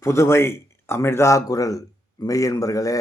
புதுவை அமிர்தா குரல் மெய்யன்பர்களே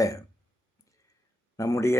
நம்முடைய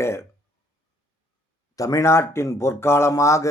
தமிழ்நாட்டின் பொற்காலமாக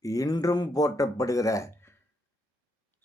இன்றும் போற்றப்படுகிற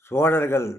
சோழர்கள்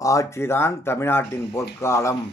ஆட்சிதான் தமிழ்நாட்டின் பொற்காலம்.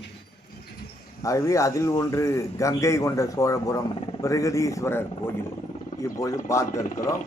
ஆகவே அதில் ஒன்று கங்கை கொண்ட சோழபுரம் பிரகதீஸ்வரர் கோயில். இப்பொழுது பார்த்திருக்கிறோம்.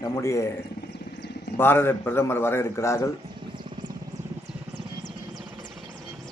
நம்முடைய பாரத பிரதமர் வர இருக்கிறார்கள்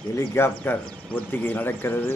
ஹெலிகாப்டர் ஒத்திகை நடக்கிறது.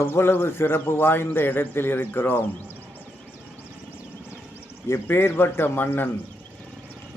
எவ்வளவு சிறப்பு வாய்ந்த இடத்தில் இருக்கிறோம். எப்பேற்பட்ட மன்னன்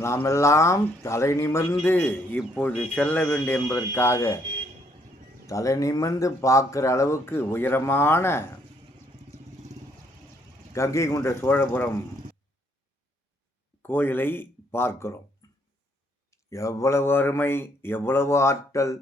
நாமெல்லாம் தலை நிமிர்ந்து இப்பொழுது செல்ல வேண்டும் என்பதற்காக தலை நிமிர்ந்து பார்க்குற அளவுக்கு உயரமான கங்கை கொண்ட சோழபுரம் கோயிலை பார்க்கிறோம். எவ்வளவு அருமை எவ்வளவு ஆற்றல்.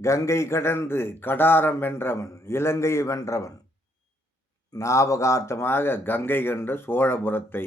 கங்கை கடந்து கடாரம் வென்றவன் இலங்கையை வென்றவன். ஞாபகார்த்தமாக கங்கை கண்ட சோழபுரத்தை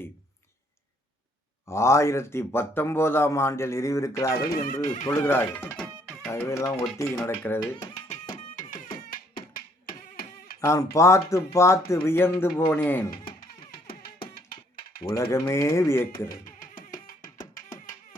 ஆயிரத்தி பத்தொம்போதாம் ஆண்டில் நிறுவியிருக்கிறார்கள் என்று சொல்கிறார்கள் அவையெல்லாம் ஒத்திகை நடக்கிறது. நான் பார்த்து பார்த்து வியந்து போனேன். உலகமே வியக்கிறது.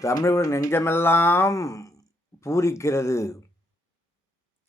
தமிழ் நெஞ்சமெல்லாம் பூரிக்கிறது.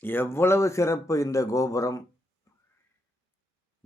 எவ்வளவு சிறப்பு இந்த கோபுரம்.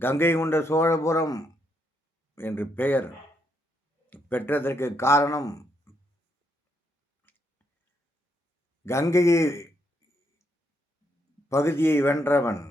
கங்கை கொண்ட சோழபுரம் என்று பெயர் பெற்றதற்கு காரணம் கங்கையை பகுதியை வென்றவன்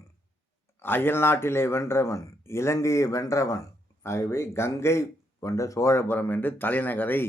அயல் நாட்டிலே வென்றவன் இலங்கையை வென்றவன். ஆகவே கங்கை கொண்ட சோழபுரம் என்று தலைநகரை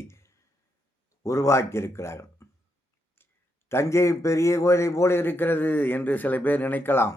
உருவாக்கியிருக்கிறார்கள். தஞ்சை பெரிய கோயிலை போல இருக்கிறது என்று சில பேர் நினைக்கலாம்.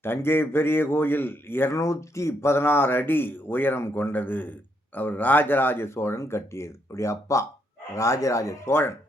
தஞ்சை பெரிய கோயில் இருநூற்றி பதினாறு அடி உயரம் கொண்டது. அவர் ராஜராஜ சோழன் கட்டியது. அவருடைய அப்பா ராஜராஜ சோழன்.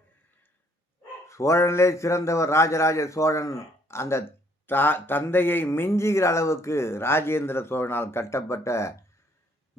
சோழனிலே சிறந்தவர் ராஜராஜ சோழன். அந்த தா தந்தையை மிஞ்சுகிற அளவுக்கு ராஜேந்திர சோழனால் கட்டப்பட்ட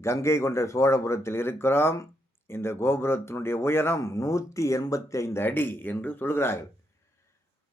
கங்கை கொண்ட சோழபுரத்தில் இருக்கிறோம். இந்த கோபுரத்தினுடைய உயரம் நூற்றி எண்பத்தி ஐந்து அடி என்று சொல்கிறார்கள்.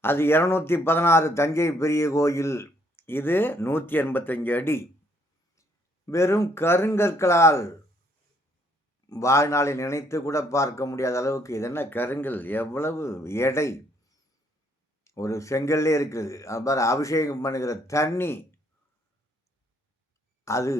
அது இரநூத்தி பதினாறு தஞ்சை பெரிய கோயில். இது நூற்றி எண்பத்தஞ்சு அடி. வெறும் கருங்கற்களால் வாழ்நாளை நினைத்து கூட பார்க்க முடியாத அளவுக்கு இதென்ன கருங்கல்? எவ்வளவு எடை. ஒரு செங்கல்லே இருக்குது. அப்புறம் அபிஷேகம் பண்ணுகிற தண்ணி. அது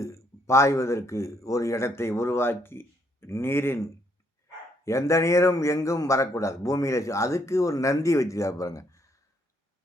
பாய்வதற்கு ஒரு இடத்தை உருவாக்கி நீரின் எந்த நீரும் எங்கும் வரக்கூடாது. பூமியில் அதுக்கு ஒரு நந்தி வச்சுருக்காரு பாருங்க.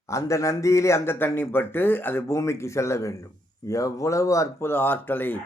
அந்த நந்தியிலே அந்த தண்ணி பட்டு அது பூமிக்கு செல்ல வேண்டும். எவ்வளவு அற்புத ஆற்றலை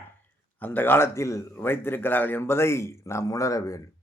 அந்த காலத்தில் வைத்திருக்கிறார்கள் என்பதை நாம் உணர வேண்டும்.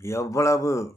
எவ்வளவு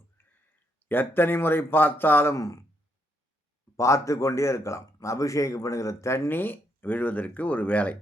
எத்தனை முறை பார்த்தாலும் பார்த்து கொண்டே இருக்கலாம். அபிஷேகம் பண்ணுகிற தண்ணி விழுவதற்கு ஒரு வேலை.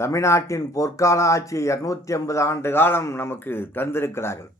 தமிழ்நாட்டின் பொற்கால ஆட்சி இரநூத்தி ஐம்பது ஆண்டு காலம் நமக்கு தந்திருக்கிறார்கள்.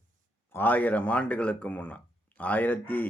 ஆயிரம் ஆண்டுகளுக்கு முன்னால். ஆயிரத்தி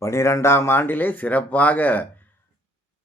பனிரெண்டாம் ஆண்டிலே சிறப்பாக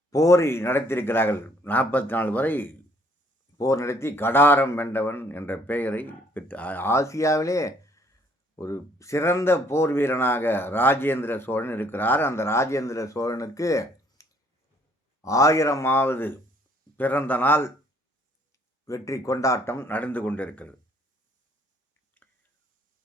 போரி நடத்தியிருக்கிறார்கள். நாற்பத்தி நாலு வரை போர் நடத்தி கடாரம் வென்றவன் என்ற பெயரை பெற்று ஆசியாவிலே ஒரு சிறந்த போர் வீரனாக ராஜேந்திர சோழன் இருக்கிறார். அந்த ராஜேந்திர சோழனுக்கு ஆயிரமாவது பிறந்த நாள் வெற்றி கொண்டாட்டம் நடந்து கொண்டிருக்கிறது.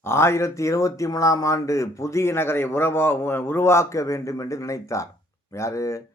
ஆயிரத்தி இருபத்தி மூணாம் ஆண்டு புதிய நகரை உருவா உருவாக்க வேண்டும் என்று நினைத்தார். யார்?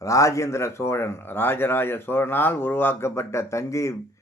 ராஜேந்திர சோழன். ராஜராஜ சோழனால் உருவாக்கப்பட்ட தஞ்சை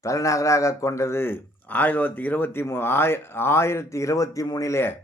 தலைநகராக கொண்டது ஆயிரத்தி இருபத்தி மூ ஆய ஆயிரத்தி இருபத்தி மூணிலே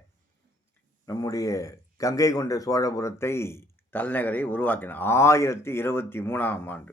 நம்முடைய கங்கை கொண்ட சோழபுரத்தை தலைநகரை உருவாக்கினார் ஆயிரத்தி இருபத்தி மூணாம் ஆண்டு.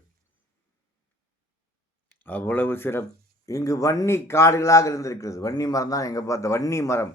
அவ்வளவு சிறப்பு. இங்கு வன்னி காடுகளாக இருந்திருக்கிறது. வன்னி மரம் தான் எங்கே பார்த்த வன்னி மரம்.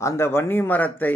அந்த வன்னி மரத்தை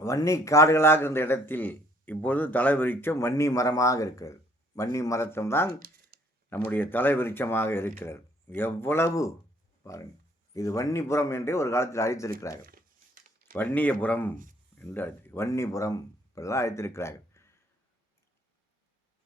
வன்னி காடுகளாக இருந்த இடத்தில் இப்போது தலைவிருச்சம் வன்னி மரமாக இருக்கிறது. வன்னி மரத்தம் தான் நம்முடைய தலைவிருச்சமாக இருக்கிறது. எவ்வளவு? பாருங்கள் இது வன்னிபுரம் என்றே ஒரு காலத்தில் அழைத்திருக்கிறார்கள் வன்னியபுரம் என்று அழைத்து வன்னிபுரம் இப்பெல்லாம் அழைத்திருக்கிறார்கள்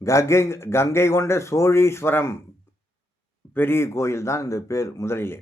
கங்கை கங்கை கொண்ட சோழீஸ்வரம் பெரிய கோயில் தான் இந்த பேர் முதலிலே.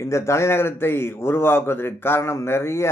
இந்த தலைநகரத்தை உருவாக்குவதற்கு காரணம் நிறைய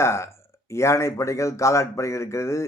யானைப்படைகள் காலாட்படைகள் இருக்கிறது.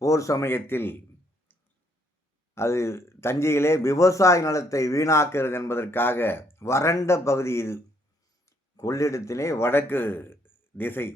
போர் சமயத்தில் அது தஞ்சையிலே விவசாய நிலத்தை வீணாக்குகிறது என்பதற்காக வறண்ட பகுதி இது. கொள்ளிடத்திலே வடக்கு திசை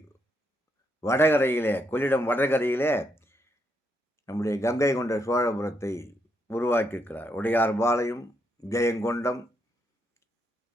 வடகரையிலே கொள்ளிடம் வடகரையிலே நம்முடைய கங்கை கொண்ட சோழபுரத்தை உருவாக்கியிருக்கிறார். உடையார் பாளையம் ஜெயங்கொண்டம்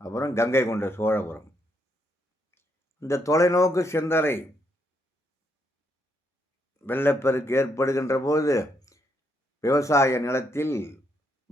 அப்புறம் கங்கை கொண்ட சோழபுரம். இந்த தொலைநோக்கு சிந்தனை வெள்ளப்பெருக்கு ஏற்படுகின்ற போது விவசாய நிலத்தில்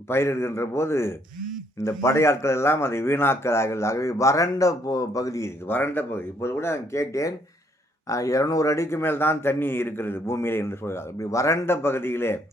பயிரிடுகின்ற போது இந்த படையாட்கள் எல்லாம் அதை வீணாக்கிறார்கள் ஆகவே வறண்ட பகுதி இது வறண்ட பகுதி. இப்போது கூட நான் கேட்டேன் இரநூறு அடிக்கு மேல் தான் தண்ணி இருக்கிறது பூமியில் என்று சொல்கிறார் அப்படி வறண்ட பகுதியிலே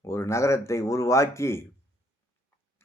ஒரு நகரத்தை உருவாக்கி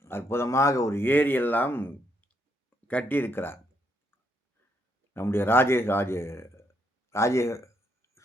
அற்புதமாக ஒரு ஏரி எல்லாம் கட்டியிருக்கிறார். நம்முடைய ராஜே ராஜ ராஜே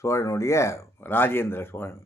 சோழனுடைய ராஜேந்திர சோழன்.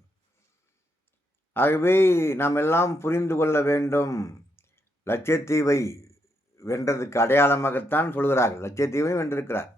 ஆகவே நாம் எல்லாம் புரிந்து கொள்ள வேண்டும். லட்சத்தீவை வென்றதுக்கு அடையாளமாகத்தான் சொல்கிறார்கள். லட்சத்தீவை வென்றிருக்கிறார்.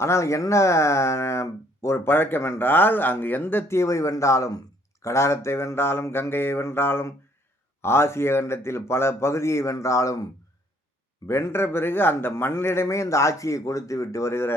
ஆனால் என்ன ஒரு பழக்கம் என்றால் அங்கு எந்த தீவை வென்றாலும் கடாரத்தை வென்றாலும் கங்கையை வென்றாலும் ஆசிய கண்டத்தில் பல பகுதியை வென்றாலும் வென்ற பிறகு அந்த மண்ணிடமே இந்த ஆட்சியை கொடுத்து விட்டு வருகிற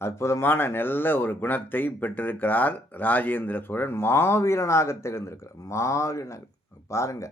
அற்புதமான நல்ல ஒரு குணத்தை பெற்றிருக்கிறார் ராஜேந்திர சோழன். மாவீரனாக திகழ்ந்திருக்கிறார். மாவீரனாக பாருங்க.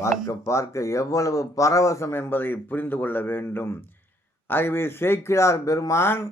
பார்க்க பார்க்க எவ்வளவு பரவசம் என்பதை புரிந்து கொள்ள வேண்டும். ஆகவே சேக்கிழார் பெருமான்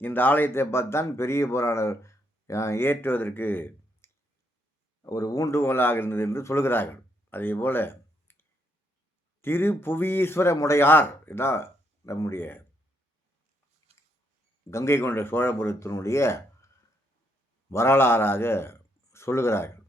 இந்த ஆலயத்தை பார்த்தான் பெரிய புராணர் ஏற்றுவதற்கு ஒரு ஊண்டுகோலாக இருந்தது என்று சொல்கிறார்கள் அதே போல் திரு புவீஸ்வர முடையார் இதான் நம்முடைய கங்கை கொண்ட சோழபுரத்தினுடைய வரலாறாக சொல்லுகிறார்கள்.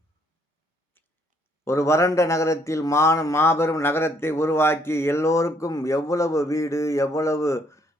ஒரு வறண்ட நகரத்தில் மான மாபெரும் நகரத்தை உருவாக்கி எல்லோருக்கும் எவ்வளவு வீடு எவ்வளவு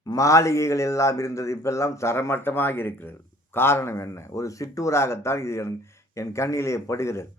மாளிகைகள் எல்லாம் இருந்தது இப்பெல்லாம் தரமட்டமாக இருக்கிறது. காரணம் என்ன? ஒரு சிற்றூராகத்தான் இது என் என் கண்ணிலே படுகிறது.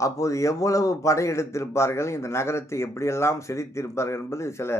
அப்போது எவ்வளவு படையெடுத்திருப்பார்கள் இந்த நகரத்தை எப்படியெல்லாம் செழித்திருப்பார்கள் என்பது சில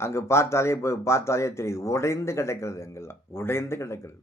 அங்கே பார்த்தாலே போய் பார்த்தாலே தெரியுது. உடைந்து கிடக்கிறது அங்கெல்லாம். உடைந்து கிடக்கிறது.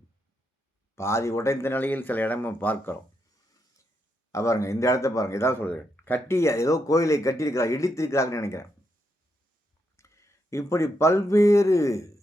பாதி உடைந்த நிலையில் சில இடமும் பார்க்கிறோம். பாருங்கள் இந்த இடத்த பாருங்கள் இதான் சொல்கிறேன் கட்டி ஏதோ கோயிலை கட்டியிருக்கிறார் இடித்திருக்கிறாங்கன்னு நினைக்கிறேன். இப்படி பல்வேறு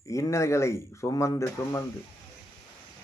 இன்னல்களை சுமந்து சுமந்து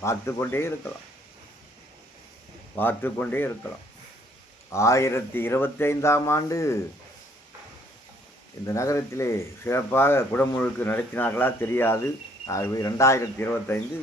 பார்த்து கொண்டே இருக்கலாம். பார்த்து கொண்டே இருக்கலாம். ஆயிரத்தி இருபத்தி ஐந்தாம் ஆண்டு இந்த நகரத்திலே சிறப்பாக குடமுழுக்கு நடத்தினார்களா தெரியாது. ஆகவே ரெண்டாயிரத்தி இருபத்தைந்து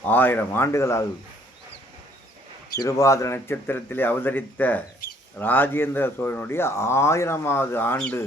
ஆயிரம் ஆண்டுகளாகும் திருவாதிர நட்சத்திரத்திலே அவதரித்த ராஜேந்திர சோழனுடைய ஆயிரமாவது ஆண்டு.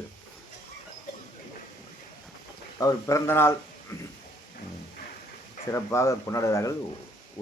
அவர் பிறந்த நாள் சிறப்பாக கொண்டாடுகிறார்கள்.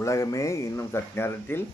உலகமே இன்னும் சற்று நேரத்தில்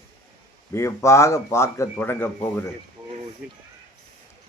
வியப்பாக பார்க்க தொடங்க போகிறது.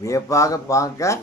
வியப்பாக பார்க்க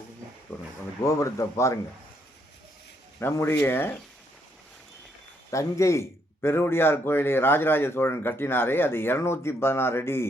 அந்த கோபுரத்தை பாருங்கள் நம்முடைய தஞ்சை பெருவுடையார் கோயிலை ராஜராஜ சோழன் கட்டினாரே அது இரநூத்தி பதினாறு அடி.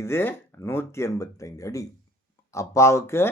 இது நூற்றி எண்பத்தைந்து அடி. அப்பாவுக்கு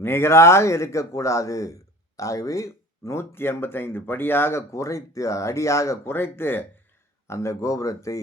நிகராக இருக்கக்கூடாது. ஆகவே நூற்றி எண்பத்தைந்து படியாக குறைத்து அடியாக குறைத்து அந்த கோபுரத்தை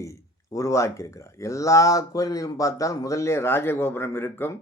உருவாக்கியிருக்கிறார். எல்லா கோயில்களிலும் பார்த்தால் முதல்ல ராஜகோபுரம் இருக்கும்.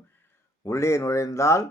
உள்ளே நுழைந்தால்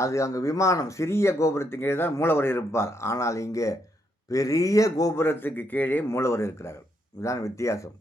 அது அங்கே விமானம் சிறிய கோபுரத்துக்கு கீழே தான் மூலவர் இருப்பார். ஆனால் இங்கே பெரிய கோபுரத்துக்கு கீழே மூலவர் இருக்கிறார்கள். இதுதான் வித்தியாசம்.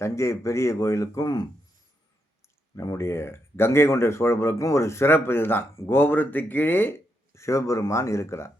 தஞ்சை பெரிய கோயிலுக்கும் நம்முடைய கங்கை கொண்ட சோழபுரக்கும் ஒரு சிறப்பு இதுதான். கோபுரத்துக்கு கீழே சிவபெருமான் இருக்கிறார்.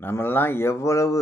நம்மெல்லாம் எவ்வளவு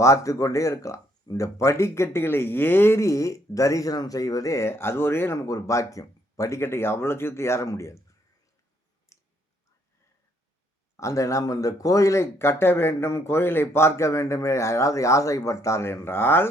பார்த்து கொண்டே இருக்கலாம். இந்த படிக்கட்டுகளை ஏறி தரிசனம் செய்வதே அது ஒரே நமக்கு ஒரு பாக்கியம். படிக்கட்டை அவ்வளோ சீக்கிரம் ஏற முடியாது. அந்த நாம் இந்த கோயிலை கட்ட வேண்டும் கோயிலை பார்க்க வேண்டும் யாராவது ஆசைப்பட்டார் என்றால்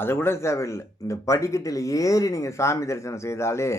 அது கூட தேவையில்லை. இந்த படிக்கட்டில் ஏறி நீங்கள் சாமி தரிசனம் செய்தாலே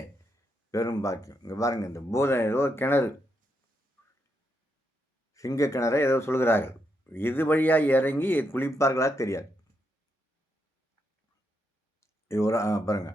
பெரும் பாக்கியம். இங்கே பாருங்கள் இந்த பூதம் ஏதோ கிணறு. சிங்க கிணறை ஏதோ சொல்கிறார்கள் இது வழியாக இறங்கி குளிப்பார்களா தெரியாது. இது ஒரு ஆ, பாருங்க.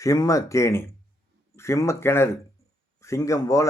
சிம்ம கேணி. சிம்ம கிணறு. சிங்கம் போல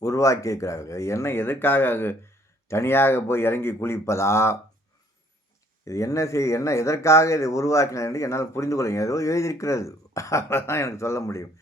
உருவாக்கியிருக்கிறார்கள். என்ன எதுக்காக தனியாக போய் இறங்கி குளிப்பதா? இது என்ன செய் என்ன எதற்காக இதை உருவாக்கினார் என்று என்னால் புரிந்து கொள்ள ஏதோ எழுதியிருக்கிறது. அவ்வளோதான் எனக்கு சொல்ல முடியும்.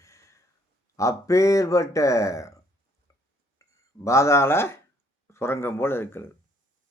அப்பேற்பட்ட பாதாள சுரங்கம் போல் இருக்கிறது.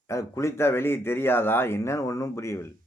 அது குளித்தா வெளியே தெரியாதா? என்னன்னு ஒன்றும் புரியவில்லை.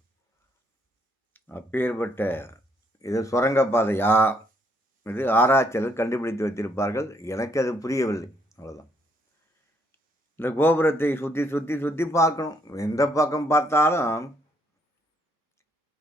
அப்பேற்பட்ட இது சுரங்கப்பாதையா? இது ஆராய்ச்சியில் கண்டுபிடித்து வைத்திருப்பார்கள். எனக்கு அது புரியவில்லை. அவ்வளோதான் இந்த கோபுரத்தை சுற்றி சுற்றி சுற்றி பார்க்கணும். எந்த பக்கம் பார்த்தாலும்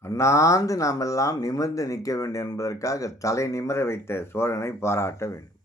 அண்ணாந்து நாம் எல்லாம் நிமிர்ந்து நிற்க வேண்டும் என்பதற்காக தலை நிமிர வைத்த சோழனை பாராட்ட வேண்டும்.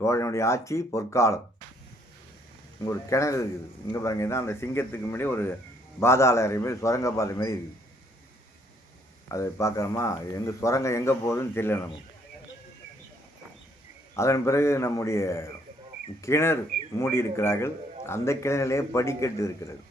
சோழனுடைய ஆட்சி பொற்காலம். இங்கே ஒரு கிணறு இருக்குது. இங்கே பாருங்க தான் அந்த சிங்கத்துக்கு முன்னாடி ஒரு பாதாள அறை மாதிரி சுரங்க பாதை மாதிரி இருக்குது. அதை பார்க்குறோமா எங்கே சுரங்கம் எங்கே போகுதுன்னு தெரியல நமக்கு. அதன் பிறகு நம்முடைய கிணறு மூடி இருக்கிறார்கள் அந்த கிணறிலே படிக்கட்டு இருக்கிறது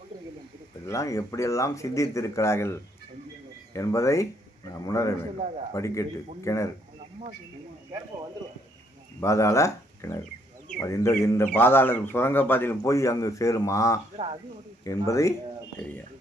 இதெல்லாம் எப்படியெல்லாம் சிந்தித்திருக்கிறார்கள் என்பதை நாம் உணர வேண்டும். படிக்கட்டு கிணறு. பாதாள கிணறு. அது இந்த இந்த பாதாள சுரங்கப்பாதையில் போய் அங்கு சேருமா என்பதை தெரியாது.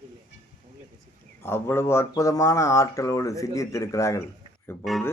அவ்வளவு அற்புதமான ஆற்றலோடு சிந்தித்திருக்கிறார்கள். இப்பொழுது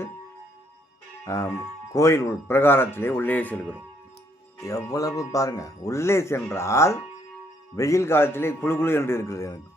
கோயில் உள் பிரகாரத்திலே உள்ளே செல்கிறோம். எவ்வளவு பாருங்கள் உள்ளே சென்றால் வெயில் காலத்திலே குளு குளு என்று இருக்கிறது எனக்கு.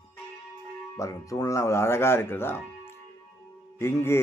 பாருங்கள் தூண்லாம் அவ்வளோ அழகாக இருக்கிறதா இங்கே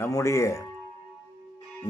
நம்முடைய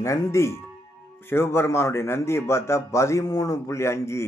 நந்தி சிவபெருமானுடைய நந்தியை பார்த்தா பதிமூணு புள்ளி அஞ்சு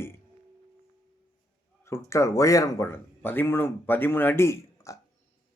சுற்றல் உயரம் கொண்டது. பதிமூணு பதிமூணு அடி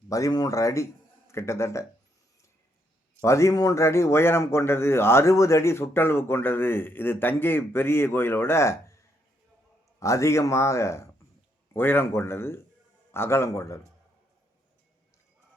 பதிமூன்றரை அடி கிட்டத்தட்ட. பதிமூன்று அடி உயரம் கொண்டது அறுபது அடி சுற்றளவு கொண்டது. இது தஞ்சை பெரிய கோயிலோட அதிகமாக உயரம் கொண்டது அகலம் கொண்டது.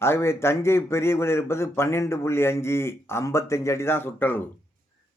ஆகவே தஞ்சை பெரிய கோயில் இருப்பது பன்னெண்டு புள்ளி அஞ்சு ஐம்பத்தஞ்சு அடி தான் சுற்றளவு.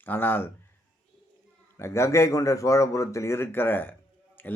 ஆனால் கங்கை கொண்ட சோழபுரத்தில் இருக்கிற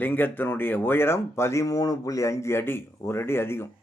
லிங்கத்தினுடைய உயரம் பதிமூணு புள்ளி அஞ்சு அடி ஒரு அடி அதிகம்.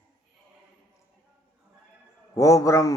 கோபுரம்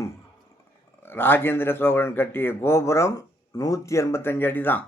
ராஜேந்திர சோழன் கட்டிய கோபுரம் நூற்றி எண்பத்தஞ்சு அடி தான்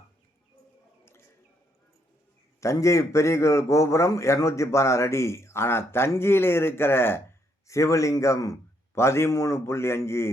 தஞ்சை பெரிய கோபுரம் இரநூத்தி பதினாறு அடி. ஆனால் தஞ்சையில் இருக்கிற சிவலிங்கம் பதிமூணு புள்ளி அஞ்சு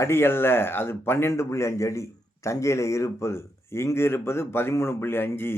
அடி அல்ல அது பன்னெண்டு புள்ளி அஞ்சு அடி. தஞ்சையில் இருப்பது இங்கு இருப்பது பதிமூணு புள்ளி அஞ்சு.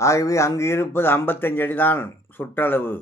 ஆகவே அங்கு இருப்பது ஐம்பத்தஞ்சு அடி தான் சுற்றளவு.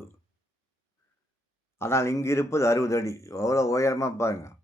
ஆனால் இங்கு இருப்பது அறுபது அடி. எவ்வளோ உயரமாக பாருங்கள்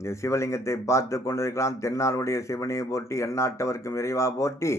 இந்த சிவலிங்கத்தை பார்த்து கொண்டிருக்கலாம். தென்னாளுடைய சிவனையை போட்டி எண்ணாட்டவர்க்கும் விரைவா போட்டி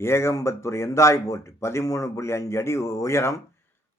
ஏகம்பத்தூர் எந்தாய் போட்டி பதிமூணு புள்ளி அஞ்சு அடி உயரம்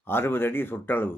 அறுபது அடி சுற்றளவு.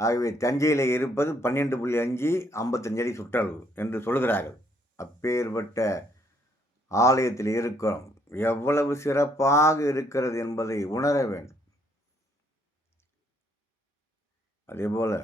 ஆகவே தஞ்சையில் இருப்பது பன்னெண்டு புள்ளி அஞ்சு ஐம்பத்தஞ்சு அடி சுற்றளவு என்று சொல்கிறார்கள் அப்பேற்பட்ட ஆலயத்தில் இருக்கிறோம். எவ்வளவு சிறப்பாக இருக்கிறது என்பதை உணர வேண்டும். அதேபோல்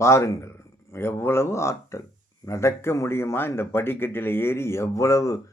பாருங்கள் எவ்வளவு ஆற்றல்? நடக்க முடியுமா? இந்த படிக்கட்டில் ஏறி எவ்வளவு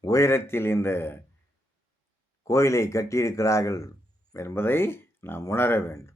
உயரத்தில் இந்த கோயிலை கட்டியிருக்கிறார்கள் என்பதை நாம் உணர வேண்டும்.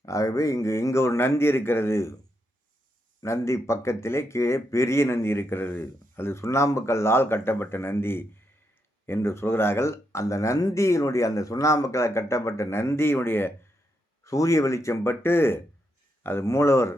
ஆகவே இங்கு இங்கே ஒரு நந்தி இருக்கிறது. நந்தி பக்கத்திலே கீழே பெரிய நந்தி இருக்கிறது. அது சுண்ணாம்பு கல்லால் கட்டப்பட்ட நந்தி என்று சொல்கிறார்கள். அந்த நந்தியினுடைய அந்த சுண்ணாம்பு கல்லால் கட்டப்பட்ட நந்தியினுடைய சூரிய வெளிச்சம் பட்டு அது மூலவர்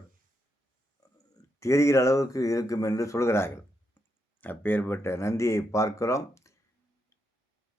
தெரிகிற அளவுக்கு இருக்கும் என்று சொல்கிறார்கள். அப்பேற்பட்ட நந்தியை பார்க்கிறோம்.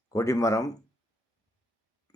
கொடிமரம்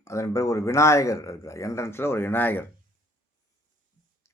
அதன் பிறகு ஒரு விநாயகர் இருக்கிறார். என்ட்ரன்ஸில் ஒரு விநாயகர்.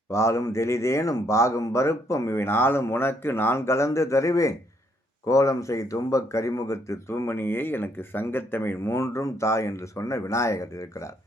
பாலும் தெளிதேனும் பாகும் பருப்பும் இவை நாளும் உனக்கு நான் கலந்து தருவேன். கோலம் செய் தும்ப கரிமுகத்து தூமணியை எனக்கு சங்கத்தமிழ் மூன்றும் தாய் என்று சொன்ன விநாயகர் இருக்கிறார்.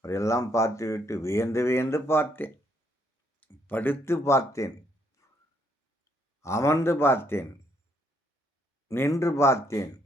அதையெல்லாம் பார்த்துவிட்டு வியந்து வியந்து பார்த்தேன். படுத்து பார்த்தேன். அமர்ந்து பார்த்தேன். நின்று பார்த்தேன்.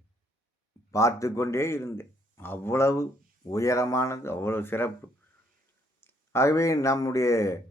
பார்த்து கொண்டே இருந்தேன். அவ்வளவு உயரமானது அவ்வளவு சிறப்பு. ஆகவே நம்முடைய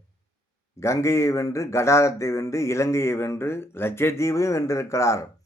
கங்கையை வென்று கடாரத்தை வென்று இலங்கையை வென்று லட்சத்தீவையும் வென்றிருக்கிறார்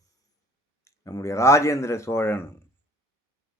நம்முடைய ராஜேந்திர சோழன்.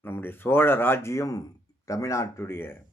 நம்முடைய சோழ ராஜ்யம் தமிழ்நாட்டுடைய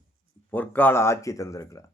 பொற்கால ஆட்சி தந்திருக்கிறார்.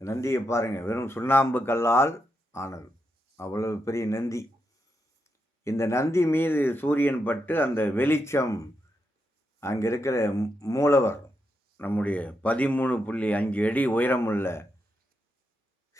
நந்தியை பாருங்கள் வெறும் சுண்ணாம்பு கல்லால் ஆனது. அவ்வளவு பெரிய நந்தி. இந்த நந்தி மீது சூரியன் பட்டு அந்த வெளிச்சம் அங்கே இருக்கிற மூலவர் நம்முடைய பதிமூணு புள்ளி அஞ்சு அடி உயரமுள்ள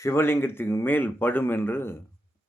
சிவலிங்கத்துக்கு மேல் படும் என்று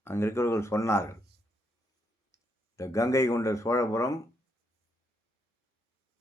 அங்கே இருக்கிறவர்கள் சொன்னார்கள். இந்த கங்கை கொண்ட சோழபுரம்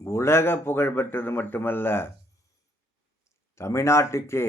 உலக புகழ் பெற்றது மட்டுமல்ல தமிழ்நாட்டுக்கே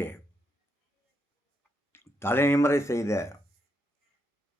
தலைமுறை செய்த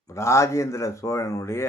ராஜேந்திர சோழனுடைய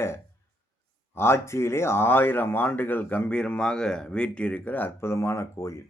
ஆட்சியிலே ஆயிரம் ஆண்டுகள் கம்பீரமாக வீட்டியிருக்கிற அற்புதமான கோயில்.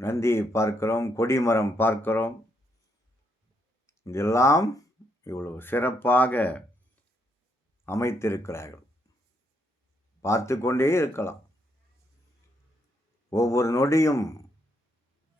நந்தியை பார்க்கிறோம் கொடிமரம் பார்க்கிறோம். இதெல்லாம் இவ்வளவு சிறப்பாக அமைத்திருக்கிறார்கள். பார்த்து கொண்டே இருக்கலாம். ஒவ்வொரு நொடியும்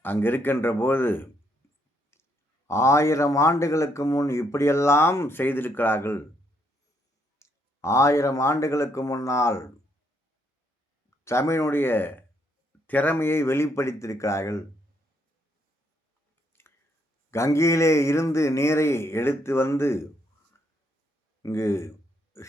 அங்கே இருக்கின்ற போது ஆயிரம் ஆண்டுகளுக்கு முன் இப்படியெல்லாம் செய்திருக்கிறார்கள். ஆயிரம் ஆண்டுகளுக்கு முன்னால் தமிழுடைய திறமையை வெளிப்படுத்தியிருக்கிறார்கள். கங்கையிலே இருந்து நீரை எடுத்து வந்து இங்கு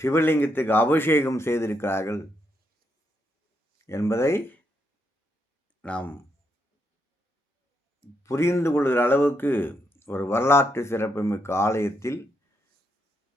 சிவலிங்கத்துக்கு அபிஷேகம் செய்திருக்கிறார்கள் என்பதை நாம் புரிந்து கொள்கிற அளவுக்கு ஒரு வரலாற்று சிறப்புமிக்க ஆலயத்தில்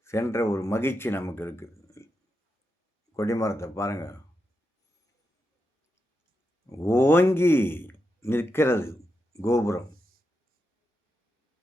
சென்ற ஒரு மகிழ்ச்சி நமக்கு இருக்குது. கொடிமரத்தை பாருங்கள் ஓங்கி நிற்கிறது கோபுரம்.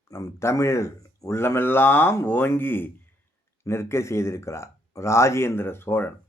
நம் தமிழர் உள்ளமெல்லாம் ஓங்கி நிற்க செய்திருக்கிறார். ராஜேந்திர சோழன்.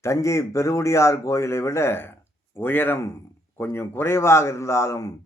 தஞ்சை பெருவுடியார் கோயிலை விட உயரம் கொஞ்சம் குறைவாக இருந்தாலும்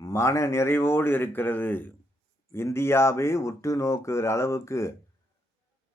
மன நிறைவோடு இருக்கிறது. இந்தியாவை உற்று நோக்குகிற அளவுக்கு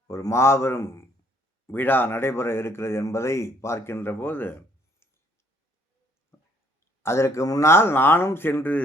ஒரு மாபெரும் விழா நடைபெற இருக்கிறது என்பதை பார்க்கின்ற போது அதற்கு முன்னால் நானும் சென்று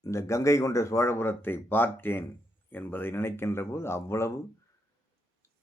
இந்த கங்கை கொண்ட சோழபுரத்தை பார்த்தேன் என்பதை நினைக்கின்ற போது அவ்வளவு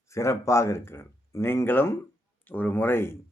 சிறப்பாக இருக்கிறது. நீங்களும் ஒரு முறை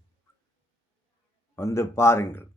வந்து பாருங்கள்.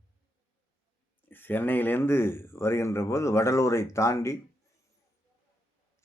சென்னையிலேருந்து வருகின்ற போது வடலூரை தாண்டி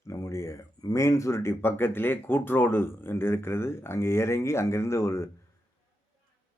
நம்முடைய மீன் சுருட்டி பக்கத்திலே கூட்ரோடு என்று இருக்கிறது. அங்கே இறங்கி அங்கிருந்து ஒரு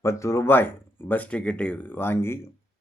பத்து ரூபாய் பஸ் டிக்கெட்டை வாங்கி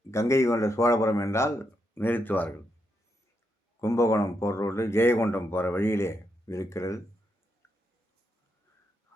கங்கை கொண்ட சோழபுரம் என்றால் நிறுத்துவார்கள். கும்பகோணம் போகிற ரோடு ஜெயகொண்டம் போகிற வழியிலே இருக்கிறது.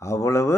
அவ்வளவு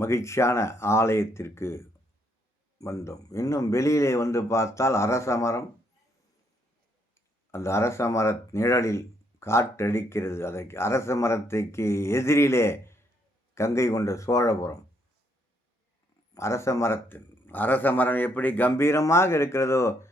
மகிழ்ச்சியான ஆலயத்திற்கு வந்தோம். இன்னும் வெளியிலே வந்து பார்த்தால் அரச மரம். அந்த அரச மர நிழலில் காற்றடிக்கிறது. அதை அரச மரத்துக்கு எதிரிலே கங்கை கொண்ட சோழபுரம். அரச மரத்தின் அரச மரம் எப்படி கம்பீரமாக இருக்கிறதோ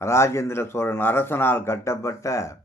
ராஜேந்திர சோழன் அரசனால் கட்டப்பட்ட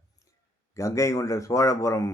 கங்கை கொண்ட சோழபுரம்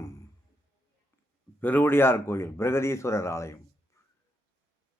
பெருவுடியார் கோயில் பிரகதீஸ்வரர் ஆலயம்.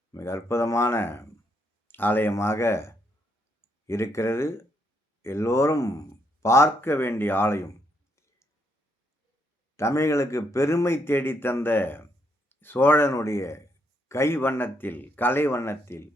மிக அற்புதமான ஆலயமாக இருக்கிறது. எல்லோரும் பார்க்க வேண்டிய ஆலயம். தமிழர்களுக்கு பெருமை தேடித்தந்த தந்த சோழனுடைய கை வண்ணத்தில் கலை வண்ணத்தில்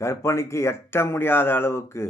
கற்பனைக்கு எட்ட முடியாத அளவுக்கு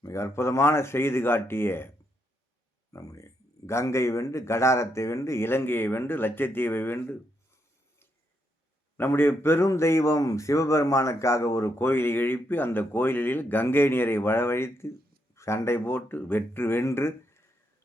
மிக அற்புதமான செய்து காட்டிய நம்முடைய கங்கை வென்று கடாரத்தை வென்று இலங்கையை வென்று லட்சத்தீவை வென்று நம்முடைய பெரும் தெய்வம் சிவபெருமானுக்காக ஒரு கோயிலை எழுப்பி அந்த கோயிலில் கங்கை நீரை வரவழைத்து சண்டை போட்டு வெற்று வென்று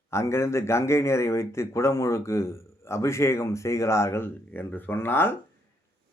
அங்கிருந்து கங்கை நீரை வைத்து குடமுழுக்கு அபிஷேகம் செய்கிறார்கள் என்று சொன்னால்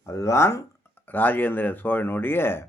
அதுதான் ராஜேந்திர சோழனுடைய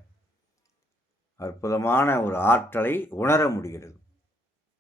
அற்புதமான ஒரு ஆற்றலை உணர முடிகிறது.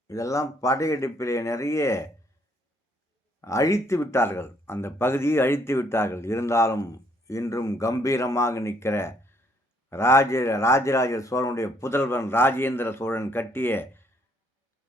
இதெல்லாம் படையெடுப்பிலே நிறைய அழித்து விட்டார்கள். அந்த பகுதியை அழித்து விட்டார்கள். இருந்தாலும் இன்றும் கம்பீரமாக நிற்கிற ராஜ ராஜராஜ சோழனுடைய புதல்வன் ராஜேந்திர சோழன் கட்டிய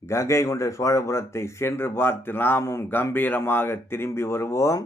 கங்கை கொண்ட சோழபுரத்தை சென்று பார்த்து நாமும் கம்பீரமாக திரும்பி வருவோம்.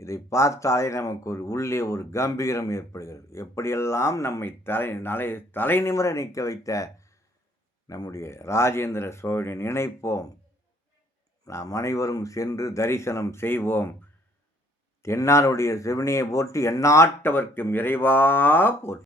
இதை பார்த்தாலே நமக்கு ஒரு உள்ளே ஒரு கம்பீரம் ஏற்படுகிறது. எப்படியெல்லாம் நம்மை தலை நலை தலை நிமிர நிற்க வைத்த நம்முடைய ராஜேந்திர சோழனை நினைப்போம் நாம் அனைவரும் சென்று தரிசனம் செய்வோம். தென்னாருடைய சிவனையை போற்றி எந்நாட்டவர்க்கும் இறைவா போற்றி.